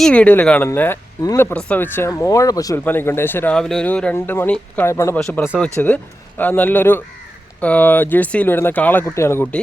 ഈ വീഡിയോയിൽ കാണുന്ന ഇന്ന് പ്രസവിച്ച മോഴ പശു വിൽപ്പനയ്ക്കുണ്ട്. ഏകദേശം രാവിലെ ഒരു രണ്ട് മണി കായപ്പാണ് പശു പ്രസവിച്ചത്. നല്ലൊരു ജേഴ്സിയിൽ വരുന്ന കാളക്കുട്ടിയാണ് കുട്ടി.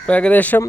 അപ്പോൾ ഏകദേശം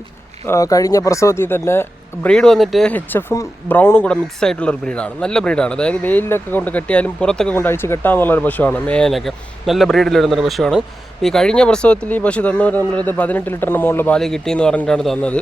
കഴിഞ്ഞ പ്രസവത്തിൽ തന്നെ ബ്രീഡ് വന്നിട്ട് എച്ച് എഫും ബ്രൗണും കൂടെ മിക്സ് ആയിട്ടുള്ളൊരു ബ്രീഡാണ്. നല്ല ബ്രീഡാണ്. അതായത് വെയിലൊക്കെ കൊണ്ട് കെട്ടിയാലും പുറത്തൊക്കെ കൊണ്ട് അഴിച്ച് കെട്ടാമെന്നുള്ളൊരു പശുവാണ് മേനൊക്കെ നല്ല ബ്രീഡിൽ വരുന്നൊരു പശുവാണ്. ഈ കഴിഞ്ഞ പ്രസവത്തിൽ ഈ പശു തന്നവർ നമ്മളത് പതിനെട്ട് ലിറ്ററിന് മുകളിൽ പാൽ കിട്ടിയെന്ന് പറഞ്ഞിട്ടാണ് തന്നത്.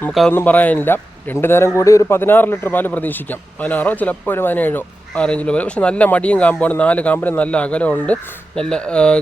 നമുക്കതൊന്നും പറയാനില്ല. രണ്ട് നേരം കൂടി ഒരു പതിനാറ് ലിറ്റർ പാൽ പ്രതീക്ഷിക്കാം. പതിനാറോ ചിലപ്പോൾ ഒരു പതിനേഴോ ആ റേഞ്ചിൽ വരും. പക്ഷെ നല്ല മടിയും കാമ്പാണ് നാല് കാമ്പിന് നല്ല അകലമുണ്ട് നല്ല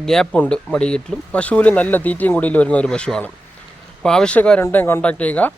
ഗ്യാപ്പുണ്ട് മടികെട്ടിലും. പശുവിൽ നല്ല തീറ്റയും കൂടിയിൽ വരുന്ന ഒരു പശുവാണ്. അപ്പോൾ ആവശ്യക്കാരുണ്ടെങ്കിൽ കോൺടാക്ട് ചെയ്യുക.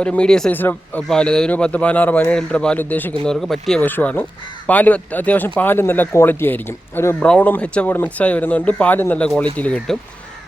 ഒരു മീഡിയം സൈസിലെ പാൽ ഒരു പത്ത് പതിനാറ് പതിനേഴ് ലിറ്റർ പാൽ ഉദ്ദേശിക്കുന്നവർക്ക് പറ്റിയ പശുവാണ്. പാൽ അത്യാവശ്യം പാൽ നല്ല ക്വാളിറ്റി ആയിരിക്കും. ഒരു ബ്രൗണും എച്ച് എഫോടും മിക്സായി വരുന്നതുകൊണ്ട് പാൽ നല്ല ക്വാളിറ്റിയിൽ കിട്ടും.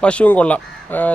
പശുവും കൊള്ളാം.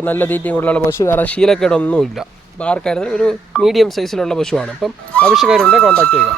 നല്ല തീറ്റയും കൊള്ളുള്ള പശു. വേറെ ശീലക്കേടൊന്നുമില്ല. അപ്പോൾ ഒരു മീഡിയം സൈസിലുള്ള പശുവാണ്. അപ്പം ആവശ്യക്കാരുണ്ടെങ്കിൽ കോൺടാക്ട് ചെയ്യുക.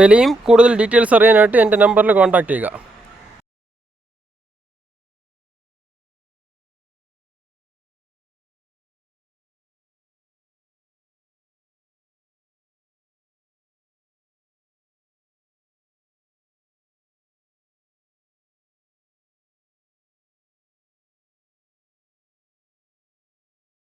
വിലയും കൂടുതൽ ഡീറ്റെയിൽസ് അറിയാനായിട്ട് എന്റെ നമ്പറിൽ കോൺടാക്ട് ചെയ്യുക.